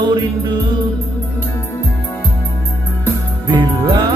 kau rindu. Bila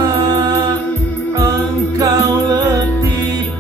engkau letih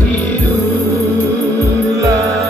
Tidurlah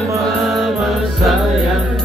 mama sayang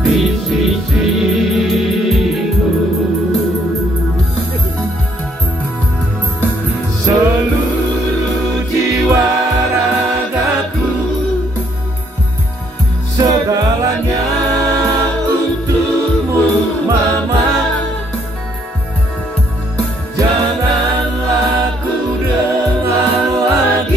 Di sisiku Selalu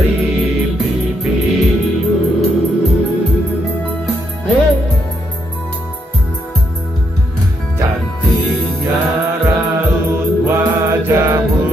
dari pipimu hey. Cantiknya raut wajahmu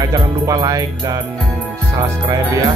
ya jangan lupa like dan subscribe ya.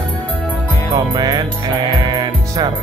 Comment and share.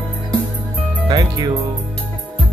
Thank you.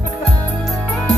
Nah,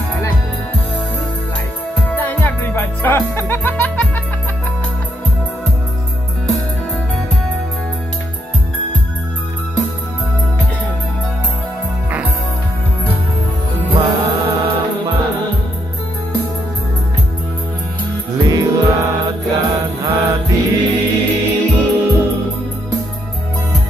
Banyak dibaca.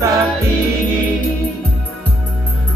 tak ingin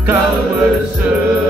kau bersedih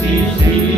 see, see.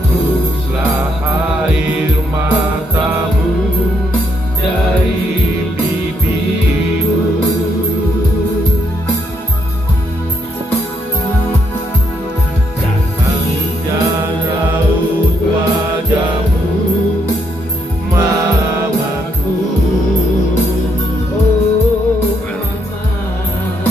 hembuslah air mata.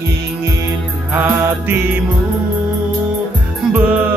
ingin hatimu ber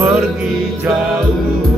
pergi jauh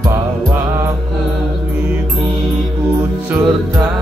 Bawaku ikut serta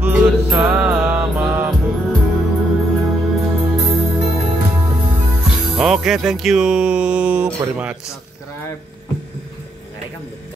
bersamamu Oke, thank you very much. subscribe?